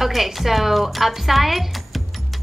Okay, so upside,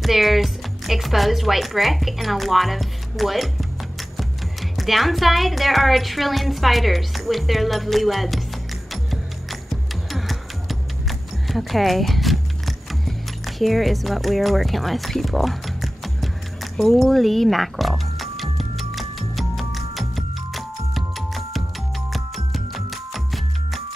there's exposed white brick and a lot of wood. Downside, there are a trillion spiders with their lovely webs. Okay, here is what we are working with, people. Holy mackerel.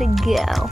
To go.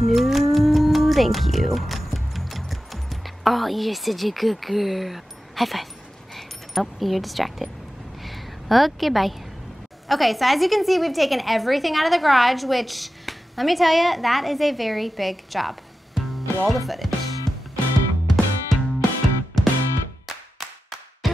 No, thank you. Oh, you're such a good girl. High five. Oh, you're distracted. Okay, bye. Okay, so as you can see, we've taken everything out of the garage, which, let me tell you, that is a very big job. Roll the footage.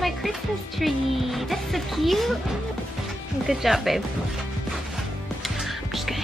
My Christmas tree. That's so cute. Good job, babe.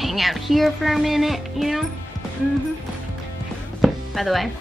I'm just gonna hang out here for a minute, you know? Mm-hmm. By the way,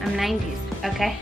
I'm 90s, okay?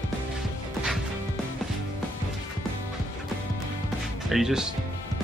Are you just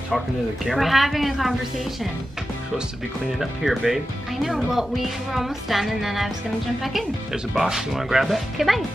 talking to the camera? We're having a conversation. We're supposed to be cleaning up here, babe. I know, well, we were almost done and then I was gonna jump back in. There's a box. You want to grab that? Okay, bye.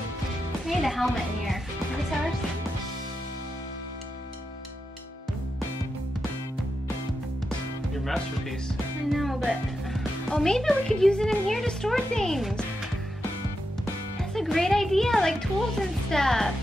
I need a helmet in here. Are these ours? Masterpiece. I know, but... Oh, maybe we could use it in here to store things. That's a great idea, like tools and stuff.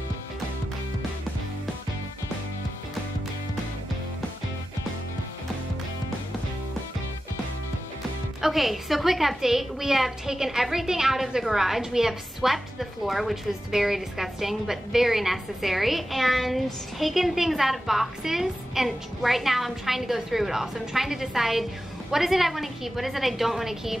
Okay, so quick update. We have taken everything out of the garage. We have swept the floor, which was very disgusting, but very necessary, and taken things out of boxes. And right now I'm trying to go through it all. So I'm trying to decide what is it I want to keep, what is it I don't want to keep.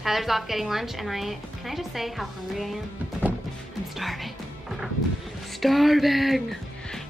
Tyler's off getting lunch, and I, can I just say how hungry I am? I'm starving. Starving.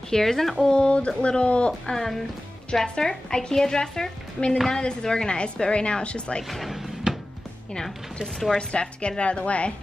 Here's an old little um, dresser, Ikea dresser. I mean, none of this is organized, but right now it's just like, you know, just store stuff to get it out of the way.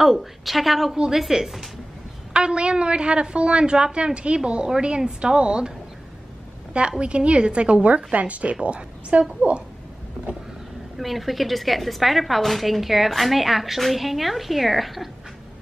Oh, check out how cool this is. Our landlord had a full-on drop-down table already installed that we can use. It's like a workbench table. So cool. I mean, if we could just get the spider problem taken care of, I might actually hang out here.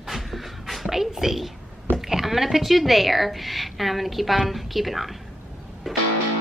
Crazy. Okay, I'm gonna put you there, and I'm gonna keep on keeping on.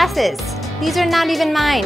Glasses, these are not even mine.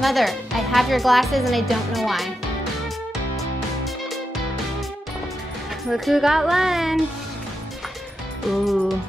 Mother, I have your glasses and I don't know why. Look who got lunch. Ooh,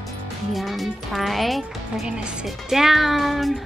yum pie. We're gonna sit down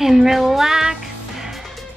and relax.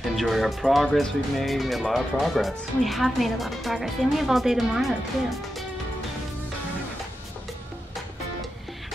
Enjoy our progress we've made. We made a lot of progress. We have made a lot of progress and we have all day tomorrow too.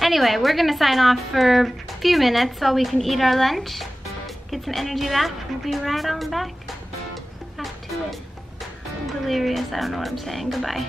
Anyway, we're gonna sign off for few minutes while we can eat our lunch, get some energy back. We'll be right on back, back to it. I'm delirious, I don't know what I'm saying, goodbye.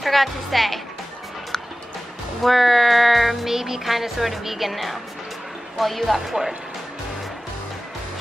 Forgot to say, we're maybe kind of sort of vegan now. Well, you got pork.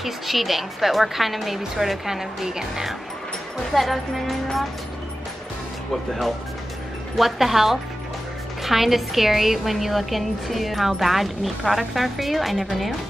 He's cheating, but we're kind of maybe sort of kind of vegan now. What's that documentary we watched? What the hell? What the health? Kind of scary when you look into how bad meat products are for you. I never knew.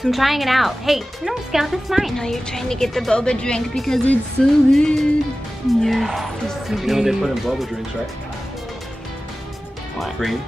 So I'm trying it out. Hey, no, Scout, that's mine. No, you're trying to get the boba drink because it's so good. Yeah, it's so good. You know what they put in boba drinks, right? What? Cream.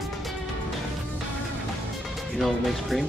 You know what makes cream?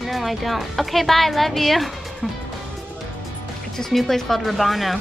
No, I don't. Okay, bye, love you. it's this new place called Rabano.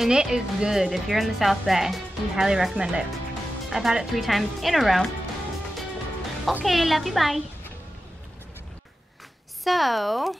And it is good. If you're in the South Bay, we highly recommend it. I've had it three times in a row. Okay, love you, bye. So,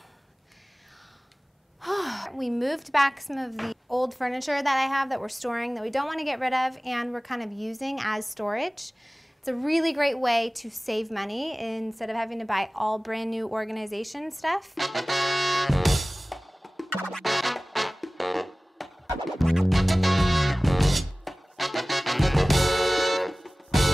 we moved back some of the old furniture that I have that we're storing that we don't want to get rid of and we're kind of using as storage. It's a really great way to save money instead of having to buy all brand new organization stuff.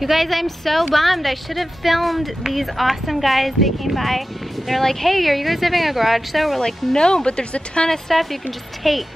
You guys, I'm so bummed. I should have filmed these awesome guys. They came by. They're like, hey, are you guys having a garage sale? We're like, no, but there's a ton of stuff you can just take.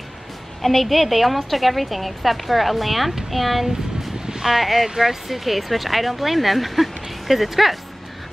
And they did. They almost took everything except for a lamp and uh, a gross suitcase, which I don't blame them because it's gross.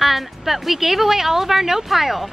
Um, but we gave away all of our no pile.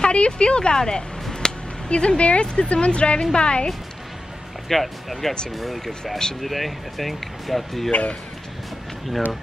How do you feel about it? He's embarrassed because someone's driving by. I've got I've got some really good fashion today. I think I've got the uh, you know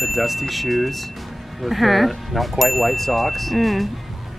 the dusty shoes with uh Uh-huh. the not quite white socks. Mm.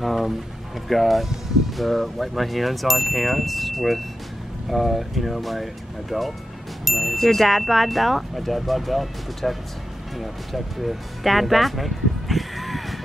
Um, I've got the wipe my hands on pants with uh, you know my my belt. My, Your dad bod belt? my dad bod belt to protect you know protect the Dad the investment.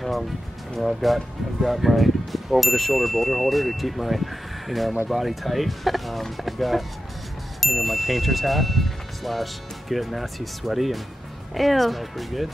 Um, you know, I've got I've got my over the shoulder boulder holder to keep my you know my body tight. Um, I've got you know my painter's hat slash get it nasty sweaty and Ew. smells pretty good.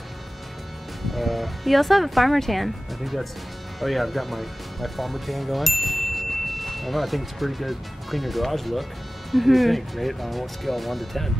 Uh, You also have a farmer tan. I think that's oh yeah I've got my my farmer tan going. I don't know I think it's a pretty good clean your garage look. What do you Mhm. think? Rate it on what scale one to ten?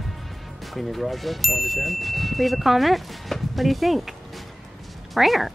Clean your garage look one to ten. Leave a comment. What do you think? Rare.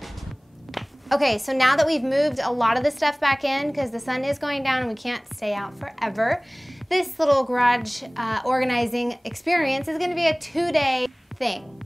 Okay, so now that we've moved a lot of the stuff back in because the sun is going down and we can't stay out forever, this little garage uh, organizing experience is gonna be a two-day thing.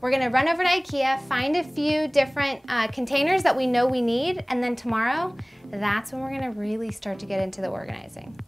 We're gonna run over to Ikea, find a few different uh, containers that we know we need, and then tomorrow, that's when we're gonna really start to get into the organizing.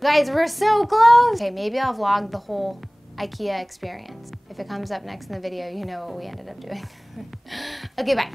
Guys, we're so close. Okay, maybe I'll vlog the whole IKEA experience. If it comes up next in the video, you know what we ended up doing. okay, bye.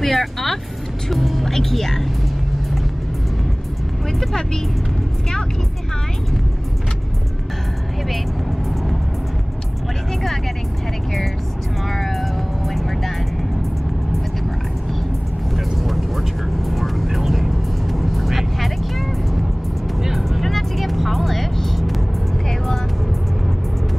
We are off to IKEA.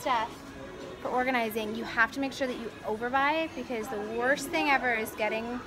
Stuff for organizing, you have to make sure that you overbuy because the worst thing ever is getting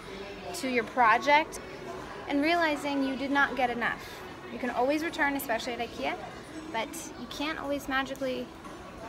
to your project and realizing you did not get enough. You can always return, especially at IKEA, but you can't always magically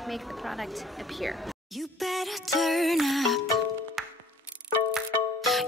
make the product appear. You better turn up.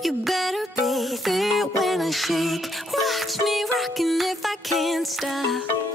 You better be there when I shake. Watch me rocking if I can't stop.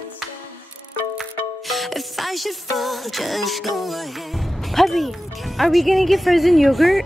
If I should fall, just go ahead. Puppy, are we gonna get frozen yogurt?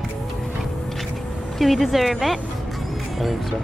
Do we deserve it? I think so.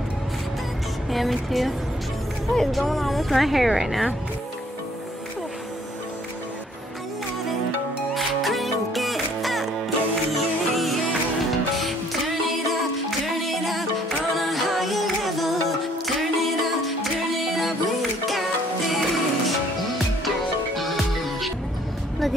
Yeah, me too. What is going on with my hair right now?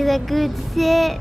At that good sit.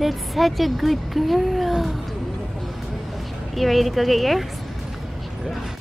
That's such a good girl. You ready to go get yours? Yeah.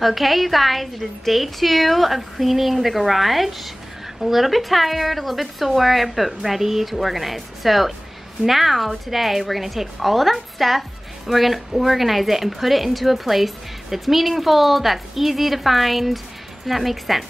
Okay, you guys, it is day two of cleaning the garage. A little bit tired, a little bit sore, but ready to organize. So now, today, we're gonna take all of that stuff and we're gonna organize it and put it into a place that's meaningful, that's easy to find, and that makes sense.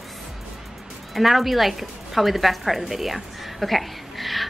And that'll be like probably the best part of the video. Okay,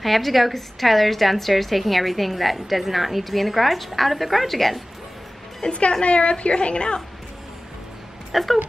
I have to go because Tyler's downstairs taking everything that does not need to be in the garage out of the garage again. And Scout and I are up here hanging out. Let's go.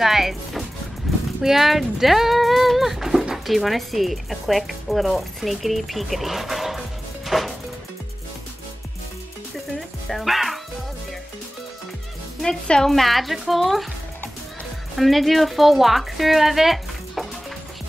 Guys, we are done. Do you want to see a quick little sneakity peekity? Isn't it so? Oh. Isn't it so magical? I'm gonna do a full walkthrough of it.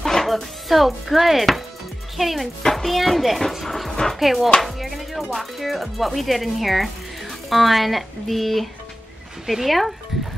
Oh, it looks so good. Can't even stand it. Okay, well, we are gonna do a walkthrough of what we did in here on the video.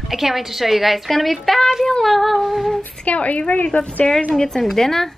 I can't wait to show you guys. It's gonna be fabulous. Scout, are you ready to go upstairs and get some dinner?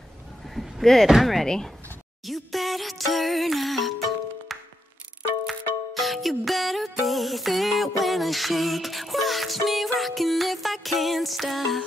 Good, I'm ready. You better turn up. You better be there when I shake. Watch me rocking if I can't stop.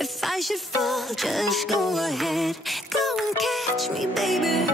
If I should fall, just go ahead. Go and catch me, baby.